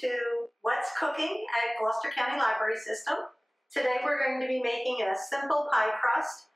to What's Cooking at Gloucester County Library System. Today we're going to be making a simple pie crust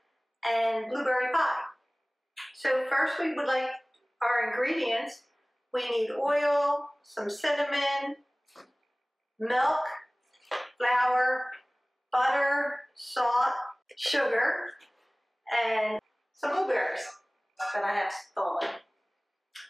and blueberry pie. So first we would like our ingredients. We need oil, some cinnamon, milk, flour, butter, salt, sugar, and some blueberries that I have stolen.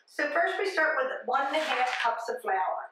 So first we start with one and a half cups of flour.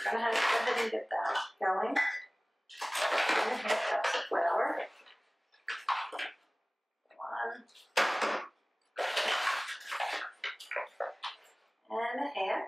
We're gonna have to go ahead and get that going. One and flour. One. And a half.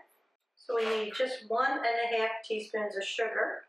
So we need just one and a half teaspoons of sugar.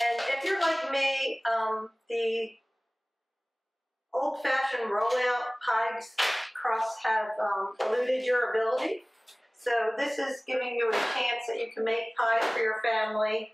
And if you're like me, um, the old-fashioned rollout pies crusts have um, eluded your ability. So this is giving you a chance that you can make pies for your family,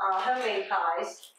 uh, homemade pies,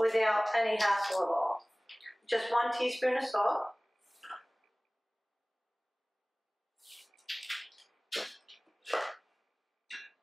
without any hassle at all. Just one teaspoon of salt.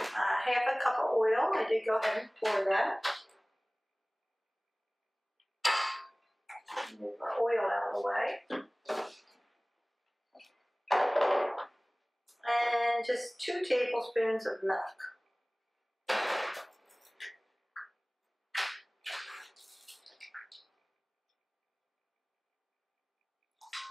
Uh, half a cup of oil. I did go ahead and pour that. Move our oil out of the way. Just two tablespoons of milk.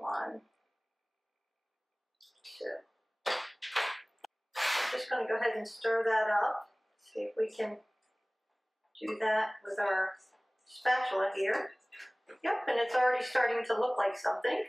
One, two. Just going to go ahead and stir that up. See if we can do that with our spatula here. Yep, and it's already starting to look like something.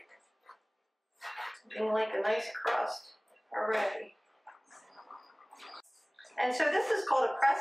Looking like a nice crust already. And so this is called a press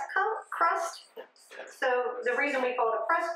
crust. So the reason we call it a press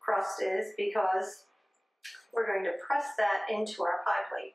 crust, is because we're going to press that into our pie plate.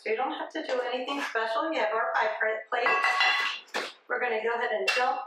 So you don't have to do anything special. You have our pie plate. We're going to go ahead and dump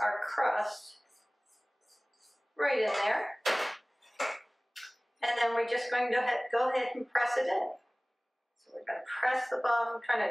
our crust right in there. And then we're just going to go ahead and press it in. So we're going to press the bottom, kind to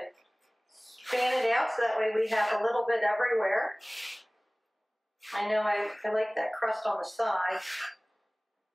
fan it out so that way we have a little bit everywhere. I know I, I like that crust on the sides.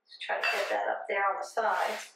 Let's try to get that up there on the sides.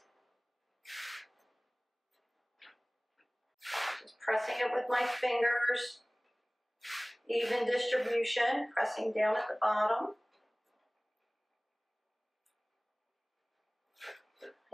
Just pressing it with my fingers. Even distribution, pressing down at the bottom.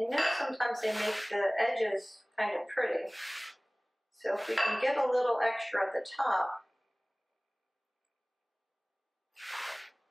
I know sometimes they make the edges kind of pretty. So if we can get a little extra at the top,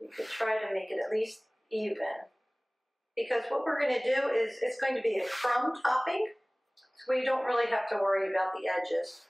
we could try to make it at least even. Because what we're going to do is it's going to be a crumb topping, so we don't really have to worry about the edges.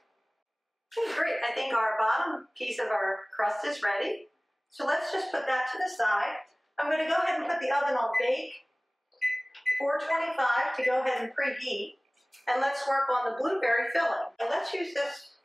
Okay, great. I think our bottom piece of our crust is ready. So let's just put that to the side. I'm going to go ahead and put the oven on bake 425 to go ahead and preheat. And let's work on the blueberry filling. And let's use this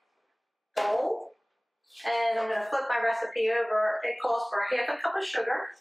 bowl. And I'm going to flip my recipe over. It calls for half a cup of sugar,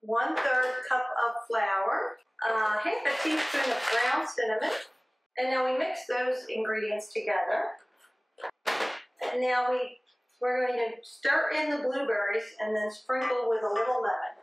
one third cup of flour, uh, half a teaspoon of ground cinnamon. And now we mix those ingredients together. And now we, we're going to stir in the blueberries and then sprinkle with a little lemon.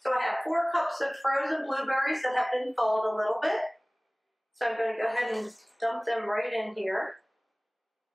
So I have four cups of frozen blueberries that have been thawed a little bit. So I'm going to go ahead and dump them right in here.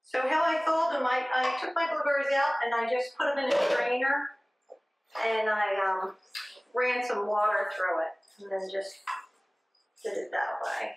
So how I thawed them, I, I took my blueberries out and I just put them in a strainer and I um, ran some water through it and then just did it that way.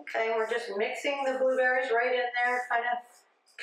Okay, we're just mixing the blueberries right in there, kind of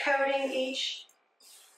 coating each.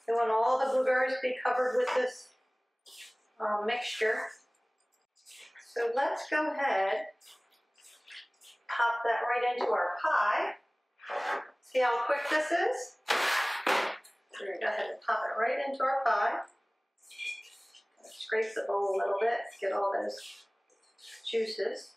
We want all the blueberries to be covered with this um, mixture. So let's go ahead, pop that right into our pie. See how quick this is? We're going to go ahead and pop it right into our pie. Scrape the bowl a little bit, get all those juices.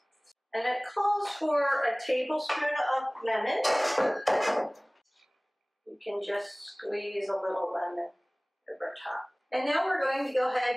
And it calls for a tablespoon of lemon. You can just squeeze a little lemon over top. And now we're going to go ahead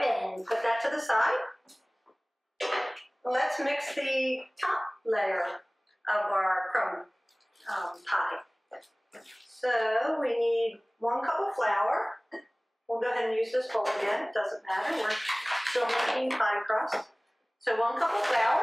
and put that to the side. Let's mix the top layer of our crumb um, pie. So we need one cup of flour. We'll go ahead and use this bowl again, it doesn't matter, we're still making pie crust. So one cup of flour.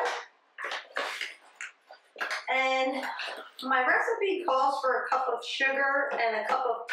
And my recipe calls for a cup of sugar and a cup of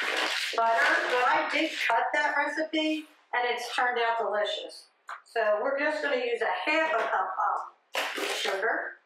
butter, but I did cut that recipe and it's turned out delicious. So we're just gonna use a half a cup of sugar,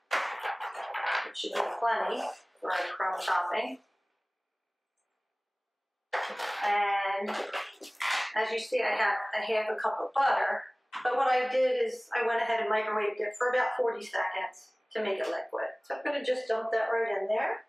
which should be plenty for a crumb topping. And as you see, I have a half a cup of butter, but what I did is I went ahead and microwaved it for about 40 seconds to make it liquid. So I'm gonna just dump that right in there.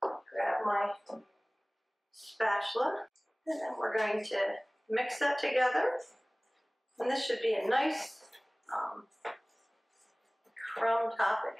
Grab my spatula, and then we're going to mix that together. And this should be a nice um, crumb topping.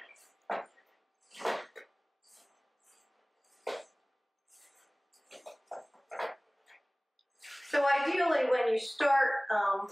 So ideally, when you start um,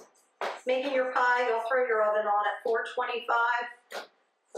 making your pie, you'll throw your oven on at 425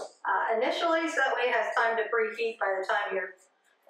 uh, initially, so that way it has time to preheat by the time you're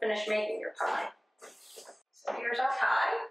finished making your pie. So here's our pie.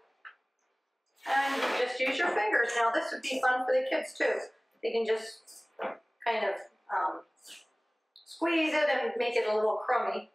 And you just use your fingers. Now this would be fun for the kids too. They can just kind of um, squeeze it and make it a little crummy.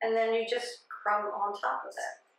And then you just crumb on top of it.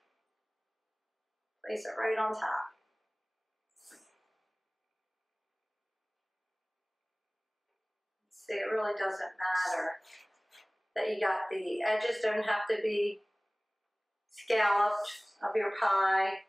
Place it right on top. See, it really doesn't matter that you got the edges don't have to be scalloped of your pie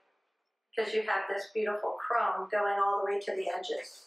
because you have this beautiful crumb going all the way to the edges.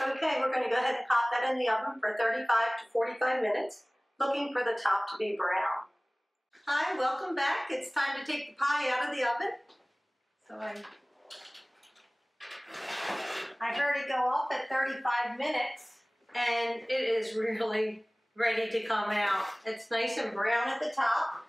Okay, we're going to go ahead and pop that in the oven for 35 to 45 minutes, looking for the top to be brown. Hi, welcome back. It's time to take the pie out of the oven. So I, I heard it go off at 35 minutes and it is really ready to come out. It's nice and brown at the top.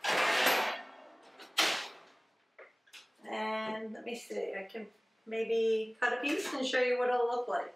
And let me see, I can maybe cut a piece and show you what it'll look like.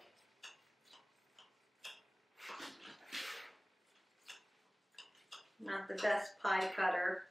Not the best pie cutter.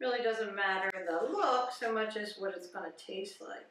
Really doesn't matter the look so much as what it's going to taste like.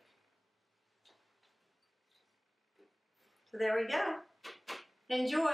So there we go. Enjoy.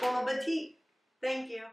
Bon appetit. Thank you.